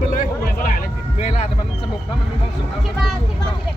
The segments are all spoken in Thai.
ถ้ามันมีความสุขแล้วคิดว่าคิดว่าที่เด็ก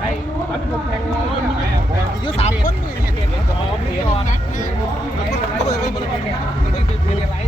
ไอ้บัตรผมแพงเลยอายุสามคนนี่เนี่ยเห็นหอมเห็นก่อนนะก็เลยก็เลย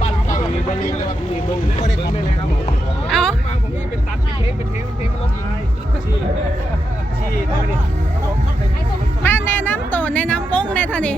บ้านเราเบิ้งเลยว่าพี่เบิ้งก็ได้ของเลยครับผมเอาบางผมนี่เป็นตัดเป็นเทปเป็นเทปเป็นเทปมันลบอีกชี้ชี้ได้ไหมมาแนะนำตัวแนะนำวงในท่านี่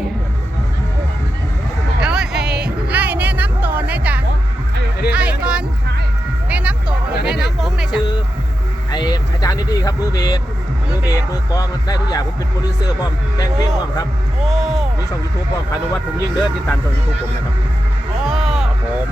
เอาไอ้ไอ้แนะ ไอ้ก่อนแนะนำตัวแนะนำวงในอยจ้ะคือไออาจารย์นี่ดีครับมือเบสมือเบสมือกลองได้ทุกอย่างผมเป็นโปรดิวเซอร์พร้อมแต่งเพลงพร้อมครับโอ้มีช่องยูทูบพร้อมพานุวัฒน์ผมยิ่งเดินติดตามช่องยูทูบผมนะครับโอ้ครับผม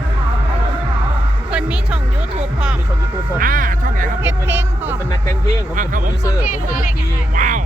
เพิ่นมีช่อง YouTube พร้อมมีช่องยูทูบพร้อมอ่าช่องไหนครับเฮ็ดเพลงพร้อผมมเป็นนักแต่งเพลงผมเป็นโปรดิวเซอร์ผมเป็นดนตรีว้าว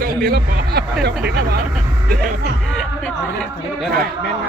จงเรียนแล้วบอกจงเรียนแล้วบอ กแล้วครับ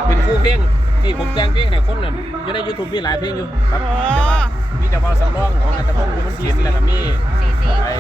เป็นคู่เพลงที่ผมแต่งเพลงให้คนน่ะอยู่ในยูทูบมีหลายเพลงอยู่ครับแต่ว่ามีแต่ว่าสำรองของอัตพงศ์มันศิลป์แล้วก็มีสี่สี่ไอ้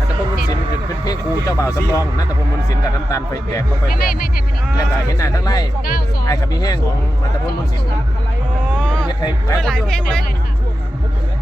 อัตพงศ์มันศิลป์เป็นเพลงครูเจ้าบ่าวสำรองนัตพงศ์มันศิลป์กับน้ำตาลไฟแตกก็ไฟไม่แตไม่กไม่ไทยพาณิชย์แล้วก็เห็นหน้าทั้งไล่เก้าสองไอ้กับมีแห้งของอัตพงศ์มันศิลป์โอ้เฮ็ดให้เออหลายเพลงเลยเลยค่ะ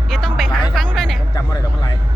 เดี๋ยวต้องไปหาฟังด้วยเนี่ยผมจำอะไรดอกมันไหลายนี่ต้องไป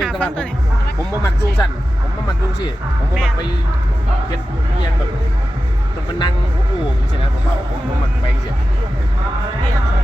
หาฟังตัวเนี่ยผมบ่มักยุ่งสั้นผมบ่มักยุ่งสิผมบ่มักไปเฮ็ดเอียงแบบจนมันนั่งอู้ๆจังซี่นะผมเอาผมบ่มักไปจังซี่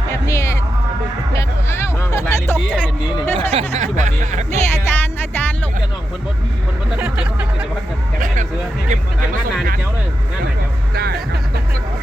แบบนี้แบบอ้าวน้องลายเล่นตกดีใจเล่นดีเลยที่บ่ดีนี่อาจารย์อาจารย์ลูกจะน้องเพิ่นบ่เพิ่นบ่ทันเก็บเก็บแต่ว่าแต่ว่าเสือเก็บงานนานเจ้าเลยงานไหนเจ้าได้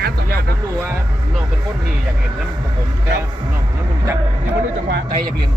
ครับต้องงานสองแล้งาวนผมรู้ว่าน้องเป็นคนที่อยากเห็นน้ำผมแต่ จังหวะใจอยากเรียน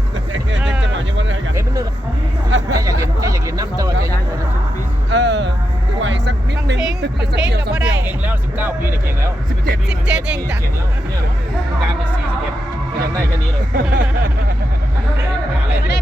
ยังจังหวะยังไม่ได้กันเอ้ยมันนึกแค่อยากเรียนแค่อยากเรียนน้ำแต่ว่าแค่ยังบ่ได้เออไหวสักนิดนึงบางเพลงก็บ่ได้เก่งแล้ว19 ปีเนี่ยเก่งแล้ว 17 17 เองจ้ะเก่งแล้วเนี่ยการเป็น41ก็ยังได้แค่นี้เลยอะไรอะไร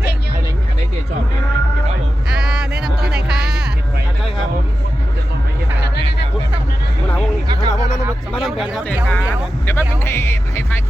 อะไรที่ชอบเรียนครับผมอ่าแนะนำตัวหน่อยค่ะใช่ครับผมจะลองไปเฮ็ดกลับแล้วนะคะกลับแล้วนะคะหัวหน้าวงหัวหน้าวงนั่นนั่นนั่นแบนครับเจอกันเดี๋ยวแป๊บนึงให้ให้ทายคลิปท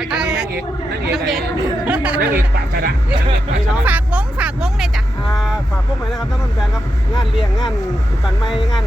ายคลิปนางเอกนางเอกไงนางเอกปากกระดะฝากวงฝากวงเลยจ้ะอ่าฝากพวกใหม่นะครับนั่นนั่นแบนครับ งานเลี้ยงงานตันไม้งาน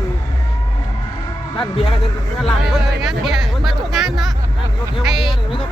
งานเบียร์กันงานลาเอองานเบียร์มื่อทุกงานเนาะรถเที่ยวงานอะไรไหมครับ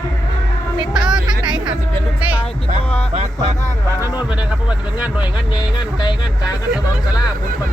ติดต่อทางไหนค่ะสิเป็นลูกได้ชายติดต่อฝากฝากฝากนั่นโน่นไปนะครับเพราะว่าจะเป็นงานหน่อยงานใหญ่งานไกลงานกลางงานสมองสลาบุญปัน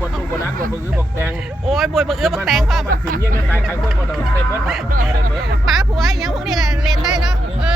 บุญที่กินน้ำบดลูกบดรักบดมือบอกแตงโอ้ยบวยบักเอื้อบักแตงพ่อบ้านถึงเยี่ยงตายขายกล้วยบดเอาเต็มเบิดเต็มเบิดป้าผัวอย่างพวกนี้ก็เล่นได้เนาะเอ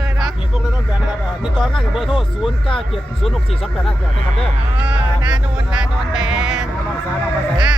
อเนาะมีพวกนั่นนั่นแบนนะครับอ่าติดต่องานกับเบอร์โทร0 9 7 0 6 4 2 8 5 8นะครับเด้อเออนาโนนนาโนนแบนน้องสาวน้องภาษา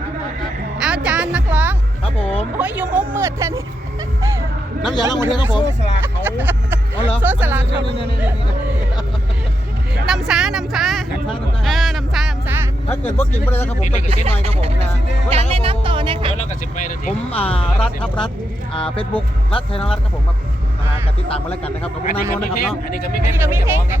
ถ้าเกิดพวกกินไม่ได้นะครับผมไปกินที่หน่อยครับผมนะจานแนะนำตัวนะเดี๋คะยวเราก็สิไปนะผมอ่ารัฐครับรัฐอ่าเฟซบุ๊กรัฐไทยนรัฐครับผมครับอ่ากติดตามมาแล้วกันนะครับขอบคุอัณนนานี้นก็นท์มีนะครับเพลงเนาะ อันนี้ก็มีเพลงครับ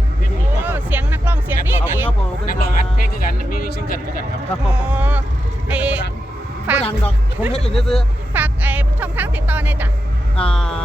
โอ้เสียงนักร้องเสียงดีขอบคุดีณครับผมนักร้องอัดเพลงคือกันมีซิงเกิลคือกันครับ ครับโอ้ผมไอไม่ฝากดังดอกผมเฮ็ดลินซื้อฝากไอช่องทางติดต่อหน่อยจ้ะอ่า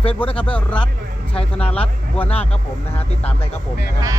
เฟซบุ๊กนะครับด้วยรัฐชัยธนารัตน์บัวหน้าครับผมนะฮะติดตามได้ครับผมนะฮะค่ะ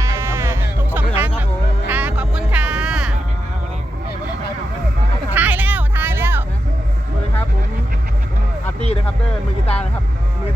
ทุกช่องทางครับค่ะขอบคุณค่ะ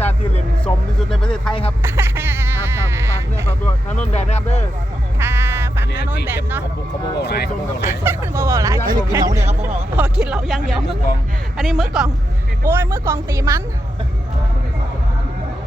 าร์ที่เรียนสมที่สุดในประเทศไทยครับครับครับฝากเนี่ยฝากตัวนานนท์แบนนะครับเด้อค่ะฝากนาโนนแบบเนาะเขาบอกอะไรเขาบอกอะไรบ่บ่หลายให้กินเหล้าเนี่ยครับพวกเราครับพอกินเหล้าอย่างเดียว มือกองอันนี้มื้อกล่อง โอ้ยมื้อกล่องตีมัน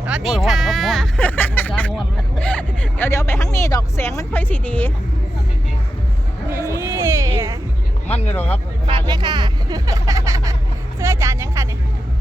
สวัสดีค่ะ เดี๋ยวเดี๋ยวไปข้างนี้ดอกเสียงมันค่อยสีดี นี่ มันเลยหรอครับ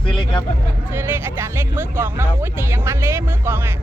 ซีเล็กครับ ชื่อเลขอาจารย์เล็กมือกล่องเนาะอุ้ยตียังมันเละมือกล่องอะ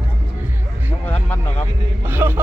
ต้องมาทันมันหรอครับ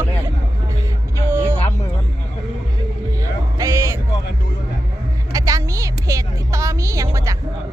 แรกอยู่ยิงสามมือครับไอ้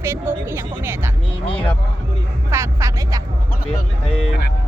Facebook อหย่างพวกเนี้ยจ้ะมีมีครับฝากฝากได้จ้ะเกียรติไอ้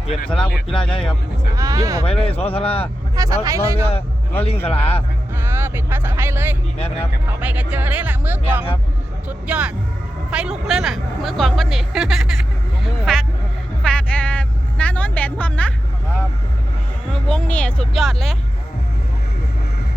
เกียรติสลาบุตรกีฬาใช่ครับอ่ายิ้มเข้าไปเลยสอสลาภาษาไทยเลยเนอะรอลิงสลาเออเป็นภาษาไทยเลย แม่นครับ เข้าไปก็เจอเลยล่ะมือกลองแม่นครับ สุดยอดไฟลุกเลยล่ะมือกลองคนนี้ฝากฝากเอ่อน้าโน้นแบนพร้อมนะครับวงนี่สุดยอดเลย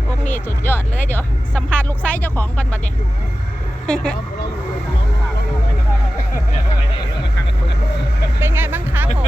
วงนี้สุดยอดเลยเดี๋ยว สัมภาษณ์ลูกไส้เจ้าของก่อนบัดนี้เป็นไงบ้างคะผม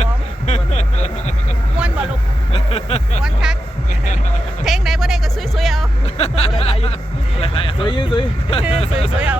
ม้วนบ่ลูกม้วนคักเพลงไหนบ่ได้ก็ซุยๆเอาสวยยืดสวยสวยๆเอา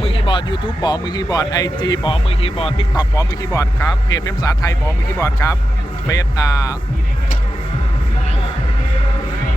มือคีย์บอร์ด YouTube ปอมือคีย์บอร์ด IG ปอมือคีย์บอร์ด TikTok ปอมือคีย์บอร์ดครับเพจเป็นภาษาไทยปอมือคีย์บอร์ดครับเฟซอ่า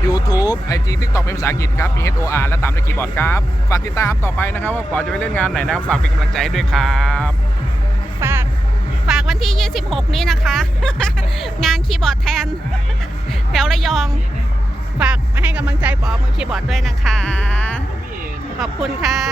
YouTube IG TikTok เป็นภาษาอังกฤษครับมี H O R และตามด้วยคีย์บอร์ดครับฝากติดตามต่อไปนะครับ ว่าปอจะไปเล่นงานไหนนะครับฝากเป็นกำลังใจให้ด้วยครับฝากฝากวันที่ 26 นี้นะคะ งานคีย์บอร์ดแทน แถวระยอง ฝากมาให้กำลังใจปอมือคีย์บอร์ดด้วยนะคะ ขอบคุณค่ะ